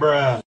Bruh.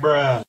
Bruh.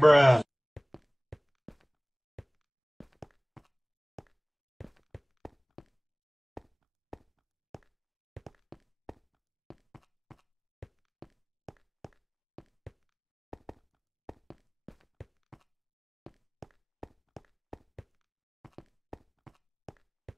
Bruh.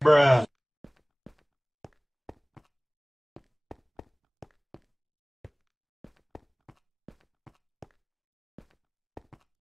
Bruh.